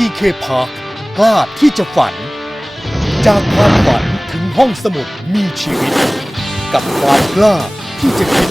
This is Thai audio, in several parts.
TK Park กล้าที่จะฝัน จากความฝันถึงห้องสมุดมีชีวิต กับความกล้าที่จะคิด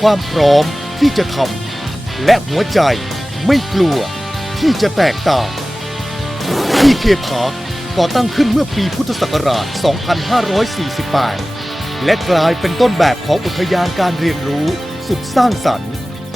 ความพร้อมที่จะทำและหัวใจไม่กลัวที่จะแตกต่าง TK Park ก่อตั้งขึ้นเมื่อปีพุทธศักราช 2548 และกลายเป็นต้นแบบของอุทยานการเรียนรู้สุดสร้างสรรค์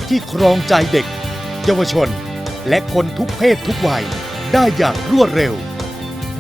ที่ครองใจเด็ก เยาวชน และคนทุกเพศทุกวัยได้อย่างรวดเร็ว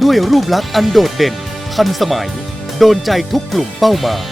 ด้วยรูปลักษณ์อันโดดเด่น ทันสมัย โดนใจทุกกลุ่มเป้าหมาย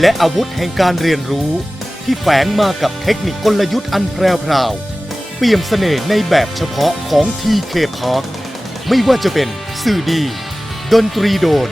และอาวุธแห่งการเรียนรู้ที่แฝงมากับเทคนิคกลยุทธ์อันแพรวๆเปี่ยมเสน่ห์ในแบบเฉพาะของ TK Park ไม่ว่าจะเป็นสื่อดี ดนตรีโดน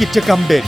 กิจกรรมเด่น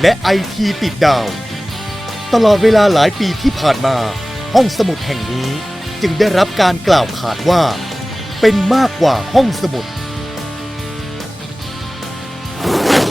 และไอทีติดดาว ตลอดเวลาหลายปีที่ผ่านมา ห้องสมุดแห่งนี้ จึงได้รับการกล่าวขานว่า เป็นมากกว่าห้องสมุด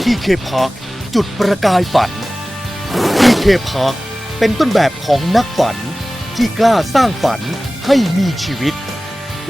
TK Park จุดประกายฝัน TK Park เป็นต้นแบบของนักฝันที่กล้าสร้างฝันให้มีชีวิต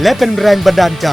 และเป็นแรงบันดาลใจ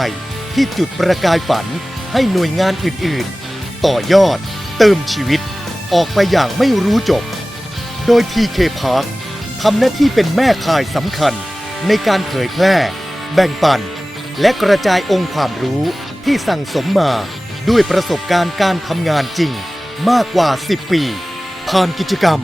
ที่จุดประกายฝันให้หน่วยงานอื่นๆ ต่อยอด เติมชีวิต ออกไปอย่างไม่รู้จบ โดย TK Park ทำหน้าที่เป็นแม่ข่ายสำคัญ ในการเผยแพร่ แบ่งปัน และกระจายองค์ความรู้ที่สั่งสมมาด้วยประสบการณ์การทำงานจริงมากกว่า 10 ปี ผ่านกิจกรรม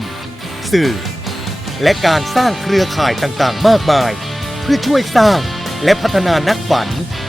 สื่อ และการสร้างเครือข่ายต่างๆ มากมาย เพื่อช่วยสร้างและพัฒนานักฝัน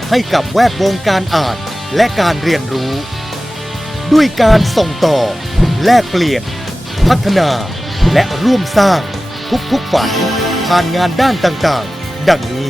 ให้กับแวดวงการอ่านและการเรียนรู้ ด้วยการส่งต่อ แลกเปลี่ยน พัฒนา และร่วมสร้างทุกๆฝันผ่านงานด้านต่างๆ ดังนี้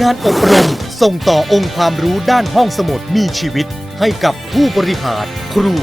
งานอบรมส่งต่อองค์ความรู้ด้านห้องสมุดมีชีวิต ให้กับผู้บริหาร ครู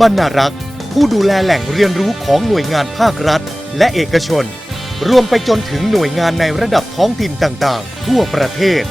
บรรณารักษ์ ผู้ดูแลแหล่งเรียนรู้ของหน่วยงานภาครัฐ และเอกชน รวมไปจนถึงหน่วยงานในระดับท้องถิ่นต่างๆ ทั่วประเทศ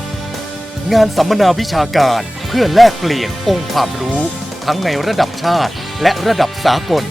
งานสัมมนาวิชาการเพื่อแลกเปลี่ยนองค์ความรู้ ทั้งในระดับชาติ และระดับสากล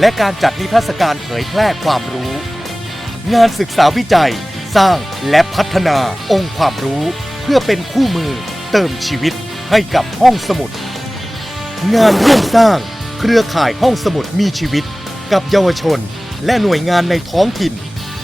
และการจัดนิทรรศการเผยแพร่ความรู้ งานศึกษาวิจัย สร้างและพัฒนาองค์ความรู้ เพื่อเป็นคู่มือเติมชีวิตให้กับห้องสมุด งานร่วมสร้างเครือข่ายห้องสมุดมีชีวิต กับเยาวชน และหน่วยงานในท้องถิ่น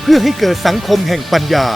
เพื่อให้เกิดสังคมแห่งปัญญา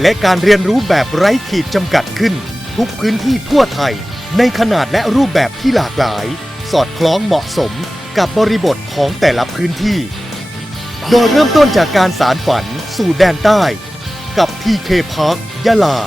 และการเรียนรู้แบบไร้ขีดจำกัดขึ้น ทุกพื้นที่ทั่วไทย ในขนาดและรูปแบบที่หลากหลาย สอดคล้องเหมาะสมกับบริบทของแต่ละพื้นที่ โดยเริ่มต้นจากการสารฝันสู่แดนใต้ กับ TK Park ยะลา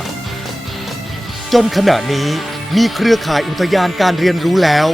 จนขณะนี้มีเครือข่ายอุทยานการเรียนรู้แล้ว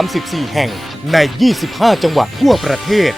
34 แห่งใน 25 จังหวัดทั่วประเทศ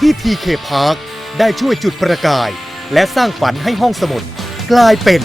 ที่ TK Park ได้ช่วยจุดประกาย และสร้างฝันให้ห้องสมุดกลายเป็น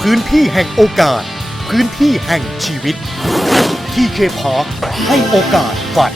พื้นที่แห่งโอกาส พื้นที่แห่งชีวิต TK Park ให้โอกาสฝัน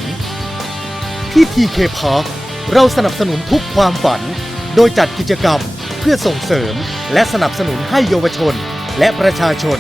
ที่ TK Park เราสนับสนุนทุกความฝัน โดยจัดกิจกรรม พื่อส่งเสริมและสนับสนุนให้เยาวชน และประชาชน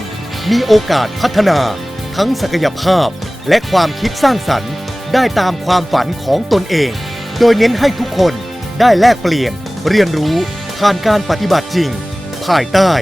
มีโอกาสพัฒนา ทั้งศักยภาพ และความคิดสร้างสรรค์ ได้ตามความฝันของตนเอง โดยเน้นให้ทุกคนได้แลกเปลี่ยน เรียนรู้ผ่านการปฏิบัติจริง ภายใต้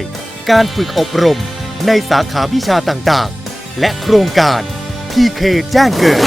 การฝึกอบรม ในสาขาวิชาต่างๆ และโครงการ TK แจ้งเกิด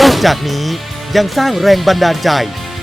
นอกจากนี้ ยังสร้างแรงบันดาลใจ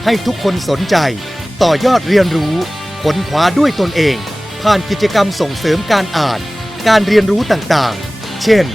ให้ทุกคนสนใจ ต่อยอดเรียนรู้ค้นคว้าด้วยตนเอง ผ่านกิจกรรมส่งเสริมการอ่าน การเรียนรู้ต่างๆ เช่น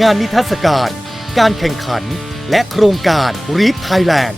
งานนิทรรศการ การแข่งขัน และโครงการ Read Thailand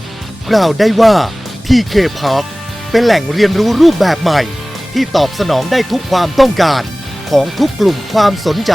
กล่าวได้ว่า TK Park เป็นแหล่งเรียนรู้รูปแบบใหม่ ที่ตอบสนองได้ทุกความต้องการ ของทุกกลุ่มความสนใจ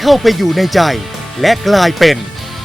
เข้าไปอยู่ในใจ และกลายเป็น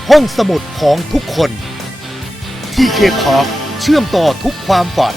ห้องสมุดของทุกคน TK Park เชื่อมต่อทุกความฝัน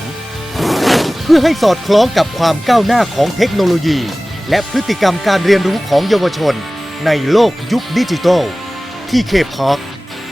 เพื่อให้สอดคล้องกับความก้าวหน้าของเทคโนโลยี และพฤติกรรมการเรียนรู้ของเยาวชน ในโลกยุคดิจิทัล TK Park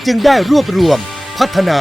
จึงได้รวบรวม พัฒนา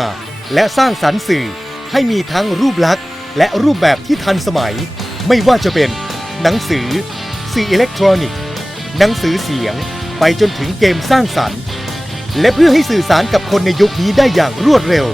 และสร้างสรรค์สื่อ ให้มีทั้งรูปลักษณ์ และรูปแบบที่ทันสมัย ไม่ว่าจะเป็น หนังสือสื่ออิเล็กทรอนิกส์ หนังสือเสียงไปจนถึงเกมสร้างสรรค์ และเพื่อให้สื่อสารกับคนในยุคนี้ได้อย่างรวดเร็ว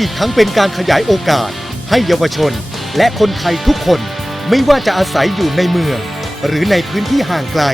อีกทั้งเป็นการขยายโอกาส ให้เยาวชน และคนไทยทุกคนไม่ว่าจะอาศัยอยู่ในเมือง หรือในพื้นที่ห่างไกล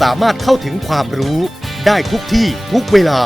สามารถเข้าถึงความรู้ได้ทุกที่ทุกเวลา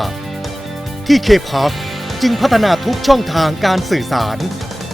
ที่เคพาร์จึงพัฒนาทุกช่องทางการสื่อสาร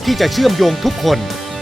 ที่จะเชื่อมโยงทุกคน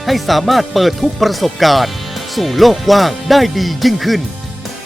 ให้สามารถเปิดทุกประสบการณ์ สู่โลกกว้างได้ดียิ่งขึ้น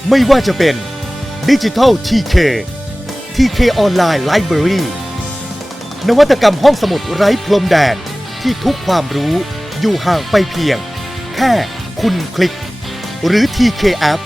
ไม่ว่าจะเป็นดิจิทัล TK TK ออนไลน์ไลบรารี นวัตกรรมห้องสมุดไร้พรมแดนที่ทุกความรู้อยู่ห่างไปเพียง แค่คุณคลิก หรือ TK App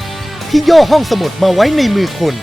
ที่ย่อห้องสมุดมาไว้ในมือคุณ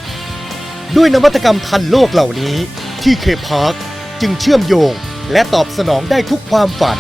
ด้วยนวัตกรรมทันโลกเหล่านี้ TK Park จึงเชื่อมโยงและตอบสนองได้ทุกความฝัน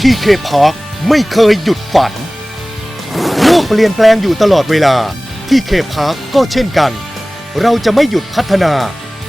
TK Park ไม่เคยหยุดฝัน โลกเปลี่ยนแปลงอยู่ตลอดเวลาที่เคพาร์คก็เช่นกัน เราจะไม่หยุดพัฒนา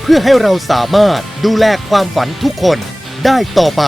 เพื่อให้เราสามารถดูแลความฝันทุกคนได้ต่อไป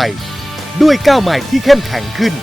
ด้วยก้าวใหม่ที่เข้มแข็งขึ้น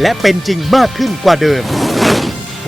และเป็นจริงมากขึ้นกว่าเดิม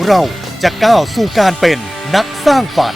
เราจะก้าวสู่การเป็นนักสร้างฝัน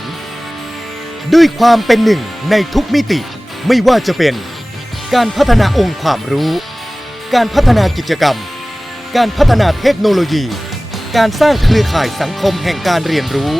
ด้วยความเป็นหนึ่งในทุกมิติไม่ว่าจะเป็น การพัฒนาองค์ความรู้ การพัฒนากิจกรรม การพัฒนาเทคโนโลยี การสร้างเครือข่ายสังคมแห่งการเรียนรู้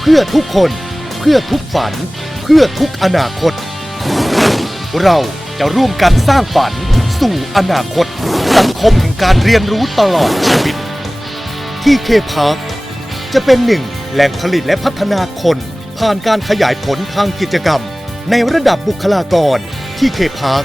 เพื่อทุกคนเพื่อทุกฝัน พื่อทุกอนาคต เราจะร่วมกันสร้างฝัน สู่อนาคต สังคมแห่งการเรียนรู้ตลอดชีวิต ที่เคพาร์คจะเป็นหนึ่งแหล่งผลิตและพัฒนาคน ผ่านการขยายผลทางกิจกรรม ในระดับบุคลากร ที่เคพาร์ค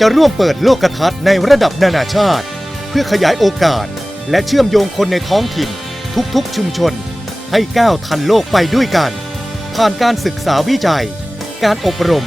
จะร่วมเปิดโลกทัศน์ในระดับนานาชาติ เพื่อขยายโอกาส และเชื่อมโยงคนในท้องถิ่น ทุกๆชุมชน ให้ก้าวทันโลกไปด้วยกัน ผ่านการศึกษาวิจัย การอบรม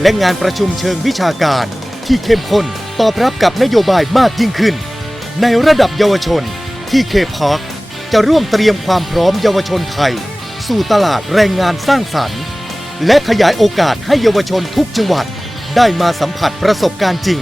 และงานประชุมเชิงวิชาการ ที่เข้มข้นตอบรับกับนโยบายมากยิ่งขึ้น ในระดับเยาวชนที่เคพาร์คจะร่วมเตรียมความพร้อมเยาวชนไทย สู่ตลาดแรงงานสร้างสรรค์ และขยายโอกาสให้เยาวชนทุกจังหวัด ได้มาสัมผัสประสบการณ์จริง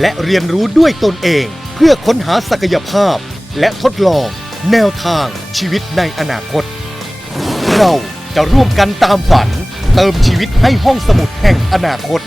และเรียนรู้ด้วยตนเองเพื่อค้นหาศักยภาพ และทดลอง แนวทางชีวิตในอนาคต เราจะร่วมกันตามฝัน เติมชีวิตให้ห้องสมุดแห่งอนาคต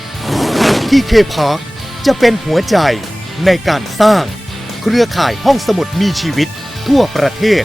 ที่เคพาร์คจะเป็นหัวใจในการสร้าง เครือข่ายห้องสมุดมีชีวิตทั่วประเทศ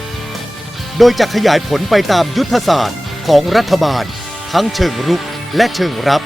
โดยจะขยายผลไปตามยุทธศาสตร์ของรัฐบาล ทั้งเชิงรุกและเชิงรับ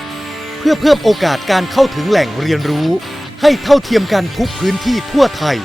เพื่อเพิ่มโอกาสการเข้าถึงแหล่งเรียนรู้ ให้เท่าเทียมกันทุกพื้นที่ทั่วไทย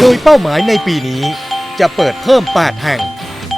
โดยเป้าหมายในปีนี้จะเปิดเพิ่ม 8 แห่ง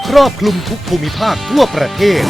ครอบคลุมทุกภูมิภาคทั่วประเทศ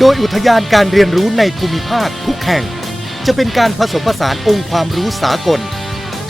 โดยอุทยานการเรียนรู้ในภูมิภาคทุกแห่ง จะเป็นการผสมผสานองค์ความรู้สากล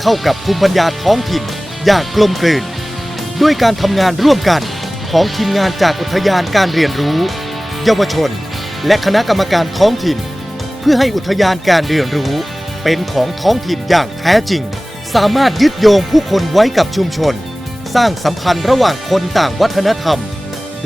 เข้ากับภูมิปัญญาท้องถิ่นอย่างกลมกลืน ด้วยการทำงานร่วมกันของทีมงานจากอุทยานการเรียนรู้ เยาวชน และคณะกรรมการท้องถิ่น เพื่อให้อุทยานการเรียนรู้ เป็นของท้องถิ่นอย่างแท้จริง สามารถยึดโยงผู้คนไว้กับชุมชน สร้างสัมพันธ์ระหว่างคนต่างวัฒนธรรม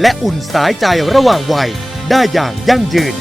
และอุ่นสายใจระหว่างวัย ได้อย่างยั่งยืน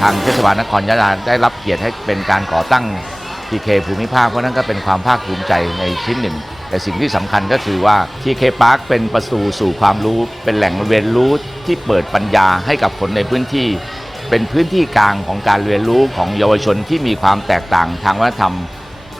ทางเทศบาลนครยะลาได้รับเกียรติให้เป็นการก่อตั้ง TK ภูมิภาคเพราะนั่นก็เป็นความภาคภูมิใจในชิ้นหนึ่ง แต่สิ่งที่สำคัญก็คือว่า TK Park เป็นประตูสู่ความรู้ เป็นแหล่งเรียนรู้ที่เปิดปัญญาให้กับคนในพื้นที่ เป็นพื้นที่กลางของการเรียนรู้ของเยาวชนที่มีความแตกต่างทางวัฒนธรรม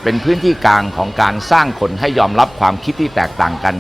เป็นพื้นที่กลางของการสร้างคนให้ยอมรับความคิดที่แตกต่างกัน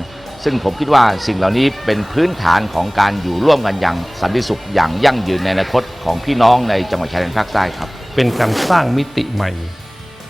ซึ่งผมคิดว่าสิ่งเหล่านี้เป็นพื้นฐานของการอยู่ร่วมกันอย่างสันติสุขอย่างยั่งยืนในอนาคตของพี่น้องในจังหวัดชายแดนภาคใต้ครับ เป็นการสร้างมิติใหม่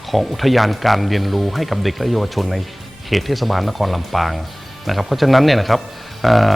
ของอุทยานการเรียนรู้ให้กับเด็กและเยาวชนในเขตเทศบาลนครลำปางนะครับ เพราะฉะนั้นเนี่ยนะครับอ่า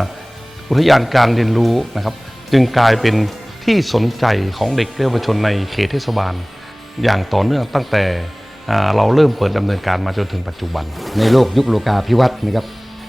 อุทยานการเรียนรู้นะครับจึงกลายเป็นที่สนใจของเด็กและเยาวชนในเขตเทศบาล อย่างต่อเนื่องตั้งแต่อ่าเราเริ่มเปิดดำเนินการมาจนถึงปัจจุบัน ในโลกยุคโลกาภิวัตน์นะครับ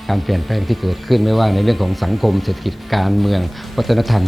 การเปลี่ยนแปลงที่เกิดขึ้นไม่ว่าในเรื่องของสังคมเศรษฐกิจการเมืองวัฒนธรรม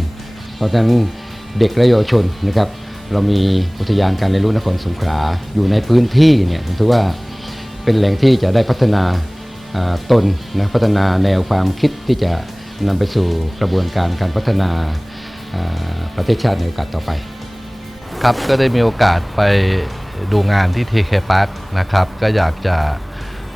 เพราะฉะนั้นเด็กและเยาวชนนะครับเรามีอุทยานการเรียนรู้นครสงขลาอยู่ในพื้นที่เนี่ยผมถือว่าเป็นแหล่งที่จะได้พัฒนาตนนะพัฒนาแนวความคิดที่จะนำไปสู่กระบวนการการพัฒนาอ่าประเทศชาติในโอกาสต่อไป ครับก็ได้มีโอกาสไปดูงานที่ TK Park นะครับ ก็อยากจะ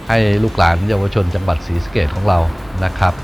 ให้ลูกหลานเยาวชนจังหวัดศรีสะเกดของเรานะครับ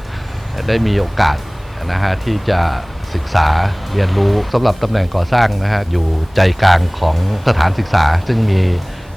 ได้มีโอกาสนะฮะที่จะศึกษาเรียนรู้สำหรับตำแหน่งก่อสร้างนะฮะอยู่ใจกลางของสถานศึกษา ซึ่งมี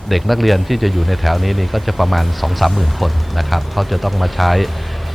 เด็กนักเรียนที่จะอยู่ในแถวนี้นี่ก็จะประมาณ 2 3 0 0 0 0คนนะครับเขาจะต้องมาใช้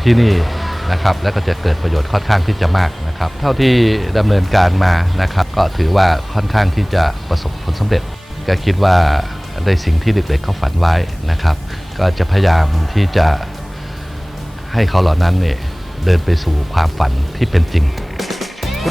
ที่นี่นะครับและก็จะเกิดประโยชน์ค่อนข้างที่จะมากนะครับ เท่าที่ดำเนินการมานะครับ ก็ถือว่าค่อนข้างที่จะประสบผลสำเร็จ ก็คิดว่าได้สิ่งที่เด็กๆเขาฝันไว้นะครับ ก็จะพยายามที่จะให้เขาเหล่านั้นเนี่ยเดินไปสู่ความฝันที่เป็นจริง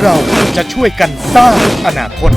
เราจะช่วยกันสร้างอนาคต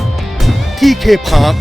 ที่เคพาร์ค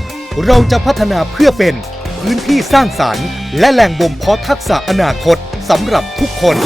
เราจะพัฒนาเพื่อเป็นพื้นที่สร้างสารรค์ และแหล่งบ่มเพาะทักษะอนาคตสำหรับทุกคน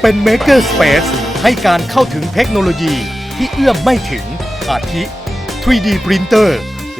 เป็น Maker Space ให้การเข้าถึงเทคโนโลยีที่เอื้อมไม่ถึงอาทิ 3D Printer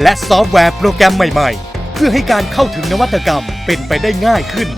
และซอฟต์แวร์โปรแกรมใหม่ ๆ เพื่อให้การเข้าถึงนวัตกรรมเป็นไปได้ง่ายขึ้น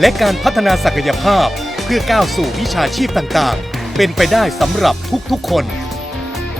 และการพัฒนาศักยภาพ เพื่อก้าวสู่วิชาชีพต่างๆ เป็นไปได้สำหรับทุกๆคน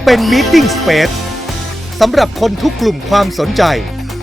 เป็น Meeting Space สำหรับคนทุกกลุ่มความสนใจ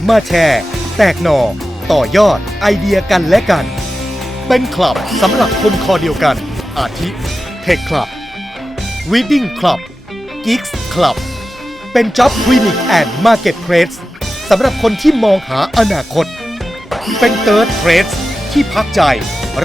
มาแชร์ แตกหน่อ ต่อยอดไอเดียกันและกัน เป็นคลับสำหรับคนคอเดียวกัน อาทิ Tech Club Reading Club Geeks Club เป็น Job Clinic and Marketplace สำหรับคนที่มองหาอนาคต เป็น Third Place ที่พักใจ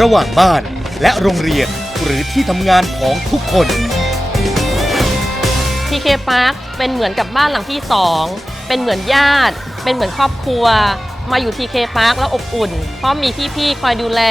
ระหว่างบ้านและโรงเรียนหรือที่ทำงานของทุกคน TK Park เป็นเหมือนกับบ้านหลังที่ 2 เป็นเหมือนญาติ เป็นเหมือนครอบครัว มาอยู่ TK Park แล้วอบอุ่น เพราะมีพี่ๆ คอยดูแล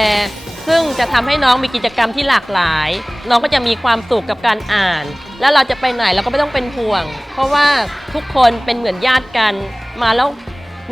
ซึ่งจะทำให้น้องมีกิจกรรมที่หลากหลาย น้องก็จะมีความสุขกับการอ่าน แล้วเราจะไปไหนเราก็ไม่ต้องเป็นห่วง เพราะว่าทุกคนเป็นเหมือนญาติกัน มาแล้ว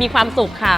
มีความสุขค่ะ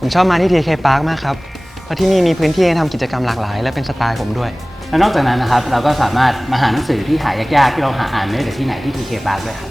ผมชอบมาที่ TK Park มากครับ เพราะที่นี่มีพื้นที่ให้ทำกิจกรรมหลากหลาย และเป็นสไตล์ผมด้วย และนอกจากนั้นนะครับ เราก็สามารถมาหาหนังสือที่หายากๆที่เราหาอ่านไม่ได้จากที่ไหนที่ TK Park ด้วยครับ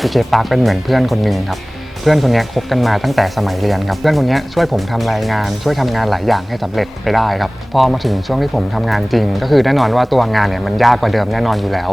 พีเคปาร์คเป็นเหมือนเพื่อนคนหนึ่งครับเพื่อนคนนี้คบกันมาตั้งแต่สมัยเรียนครับเพื่อนคนนี้ช่วยผมทำรายงาน ช่วยทำงานหลายอย่างให้สำเร็จไปได้ครับพอมาถึงช่วงที่ผมทำงานจริง ก็คือแน่นอนว่าตัวงานเนี่ยมันยากกว่าเดิมแน่นอนอยู่แล้ว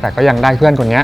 แต่ก็ยังได้เพื่อนคนนี้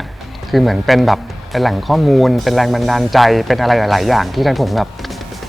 คือเหมือนเป็นแบบเป็นแหล่งข้อมูล เป็นแรงบันดาลใจเป็นอะไรหลาย ๆ อย่าง ที่ทำให้ผมแบบ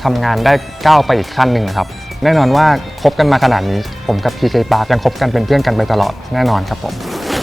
ทำงานได้ก้าวไปอีกขั้นหนึ่งครับแน่นอนว่าคบกันมาขนาดนี้ ผมกับ PK Park ยังคบกันเป็นเพื่อนกันไปตลอดแน่นอนครับผม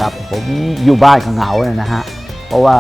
ครับผมอยู่บ้านก็เหงาเลยนะฮะ เพราะว่า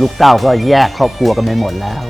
ลูกเต้าก็แยกครอบครัวกันไปหมดแล้ว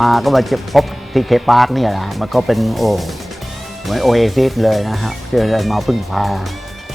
มาก็มาจะพบที่เคปาร์คเนี่ยนะมันก็เป็นโอ้เหมือนโอเอซิสเลยนะฮะเจออะไรมาพึ่งพา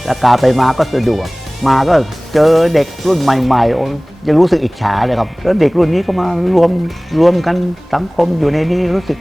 แล้วการไปมาก็สะดวก มาก็เจอเด็กรุ่นใหม่ๆโอ้ยังรู้สึกอิจฉาเลยครับ แล้วเด็กรุ่นนี้ก็มารวมรวมกันสังคมอยู่ในนี้รู้สึก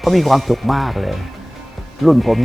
เขามีความสุขมากเลย รุ่นผม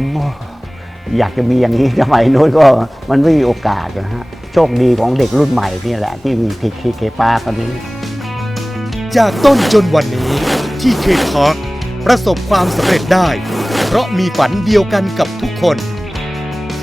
อยากจะมีอย่างนี้สมัยโน้นก็มันไม่มีโอกาสนะฮะ โชคดีของเด็กรุ่นใหม่นี่แหละ ที่มีทีเคเคปากันนี้ จากต้นจนวันนี้ที่เคพาร์คประสบความสำเร็จได้ เพราะมีฝันเดียวกันกับทุกคน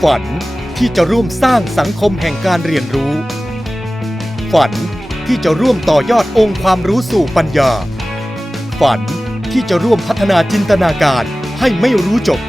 ฝันที่จะร่วมสร้างสังคมแห่งการเรียนรู้ ฝันที่จะร่วมต่อยอดองค์ความรู้สู่ปัญญา ฝันที่จะร่วมพัฒนาจินตนาการให้ไม่รู้จบ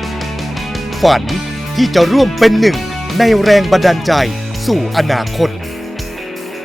ฝันที่จะร่วมเป็นหนึ่งในแรงบันดาลใจสู่อนาคต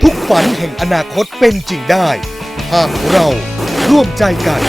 ทุกฝันแห่งอนาคตเป็นจริงได้ หากเราร่วมใจกัน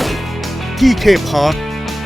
ที่เคพาร์ค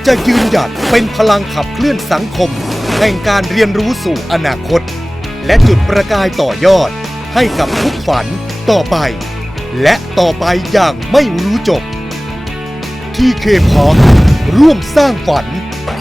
จะยืนหยัดเป็นพลังขับเคลื่อนสังคม แห่งการเรียนรู้สู่อนาคต และจุดประกายต่อยอด ให้กับทุกฝันต่อไป และต่อไปอย่างไม่รู้จบ ที่เคพาร์คร่วมสร้างฝัน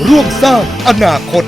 ร่วมสร้างอนาคต